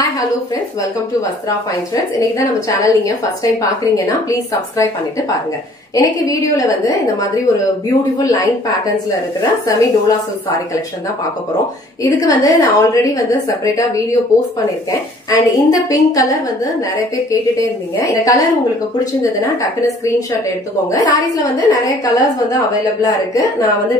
Hi hello friends welcome to Vastra fine friends இன்னைக்கு தான் நம்ம சேனல் நீங்க ஃபர்ஸ்ட் டைம் பாக்குறீங்கன்னா ப்ளீஸ் சப்ஸ்கிரைப் பண்ணிட்டு பாருங்க. இன்னைக்கு வீடியோல வந்து இந்த மாதிரி ஒரு பியூட்டிஃபுல் லைன் பேட்டர்ன்ஸ்ல இருக்கிற semi dola silk sari collection தான் பார்க்க போறோம். இதுக்கு வந்து நான் ஆல்ரெடி வந்து செப்பரேட்டா வீடியோ போஸ்ட் பண்ணிருக்கேன். அண்ட் இந்த பிங்க் கலர் வந்து நிறைய பேர் கேட்டுட்டே இருந்தீங்க. இந்த கலர் உங்களுக்கு பிடிச்சிருந்ததுன்னா டக்குனு ஸ்கிரீன்ஷாட் எடுத்துக்கோங்க. சாரீஸ்ல வந்து நிறைய கலர்ஸ் வந்து அவைலபிளா இருக்கு. நான் வந்து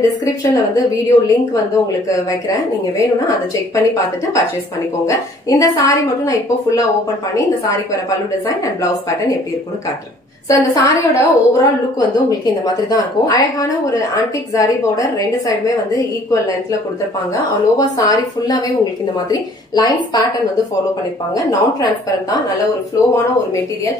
டிஸ்கிரிப்ஷன்ல வந்து வீடியோ லிங்க் வந்து உங்களுக்கு வைக்கிறேன். நீங்க வேணும்னா அதை செக் பண்ணி பார்த்துட்டு பர்ச்சேஸ் பண்ணிக்கோங்க. இந்த சாரி மட்டும் நான் இப்போ ஃபுல்லா ஓபன் பண்ணி இந்த சாரிக்கு வர பல்லு டிசைன் அண்ட் பிளவுஸ் பேட்டர்ன் எப்படி இருக்கும்னு காட்டுறேன். சோ இந்த சாரியோட ஓவரால் லுக் வந்து உங்களுக்கு இந்த மாதிரி தான் இருக்கும். அழகான ஒரு ஆன்டிக் சாரி பார்டர் ரெண்டு சைடுமே வந்து ஈக்குவல் லென்த்ல கொடுத்திருப்பாங்க. ஆல் ஓவர் சாரி ஃபுல்லாவே உங்களுக்கு இந்த மாதிரி லைன்ஸ் பேட்டர்ன் வந்து ஃபாலோ பண்ணிருப்பாங்க நான் டிரான்ஸ்பரண்ட் தான் நல்ல ஒரு ஃப்ளோவான ஒரு மெட்டீரியல்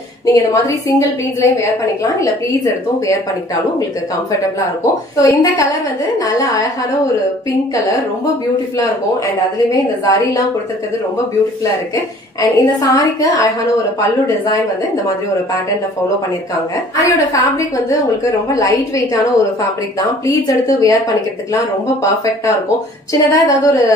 நீங்க இந்த மாதிரி சிங்கிள் பீட்ஸ்லயும் வேர் பண்ணிக்கலாம். இல்ல பீட்ஸ் எடுத்தும் வேர் பண்ணிக்கிட்டாலும் உங்களுக்கு கம்ஃபர்டபுளா இருக்கும். சோ இந்த கலர் வந்து நல்ல அழகான ஒரு பிங்க் கலர் ரொம்ப பியூட்டிஃபுல்லா இருக்கும். அண்ட் அதுலயுமே இந்த சாரி எல்லாம் கொடுத்திருக்கிறது ரொம்ப பியூட்டிஃபுல்லா இருக்கு. அண்ட் இந்த சாரிக்கு அழகான ஒரு பல்லு டிசைன் வந்து இந்த மாதிரி ஒரு பேட்டர்ன்ல ஃபாலோ பண்ணிருக்காங்க. சாரியோட ஃபேப்ரிக் வந்து உங்களுக்கு ரொம்ப லைட் வெயிட்டான ஒரு ஃபேப்ரிக் தான். ப்ளீட்ஸ் எடுத்து வியர் பண்ணிக்கிறதுக்குலாம் ரொம்ப பர்ஃபெக்டா இருக்கும். சின்னதா ஏதாவது ஒரு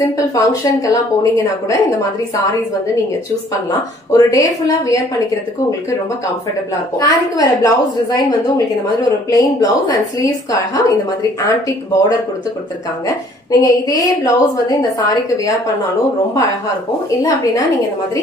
சிம்பிள் ஃபங்க்ஷனுக்கு எல்லாம் போனீங்கன்னா கூட இந்த மாதிரி சாரீஸ் வந்து நீங்க சூஸ் பண்ணலாம். ஒரு டே ஃபுல்லா வியர் பண்ணிக்கிறதுக்கு உங்களுக்கு ரொம்ப கம்ஃபர்டபிளா இருக்கும். சாரிக்கு வேற பிளவுஸ் டிசைன் வந்து உங்களுக்கு இந்த மாதிரி ஒரு பிளெயின் பிளவுஸ் அண்ட் ஸ்லீவ்ஸ்க்காக இந்த மாதிரி ஆன்டிக் பார்டர் கொடுத்து கொடுத்துருக்காங்க. நீங்க இதே பிளவுஸ் வந்து இந்த சாரிக்கு வியர் பண்ணாலும் ரொம்ப அழகா இருக்கும். இல்ல அப்படின்னா நீங்க இந்த மாதிரி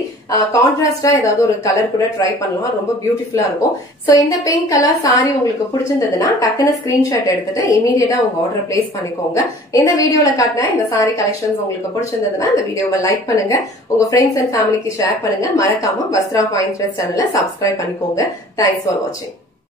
கான்ட்ராஸ்டா ஏதாவது ஒரு கலர் கூட ட்ரை பண்ணலாம். ரொம்ப பியூட்டிஃபுல்லா இருக்கும். சோ இந்த பிங்க் கலர் சாரி உங்களுக்கு பிடிச்சிருந்ததுன்னா டக்குனு ஸ்கிரீன்ஷாட் எடுத்துட்டு இமீடியட்டா உங்க ஆர்டர் பிளேஸ் பண்ணிக்கோங்க. இந்த வீடியோல காட்டின இந்த சாரி கலெக்ஷன்ஸ் உங்களுக்கு பிடிச்சிருந்ததுன்னா இந்த வீடியோவை லைக் பண்ணுங்க. உங்க ஃப்ரெண்ட்ஸ் அண்ட் ஃபேமிலிக்கு ஷேர் பண்ணுங்க. மறக்காம வஸ்த்ரா பாயிண்ட் சேனலை சப்ஸ்கிரைப் பண்ணிக்கோங்க. தேங்க்ஸ் ஃபார் வாட்சிங்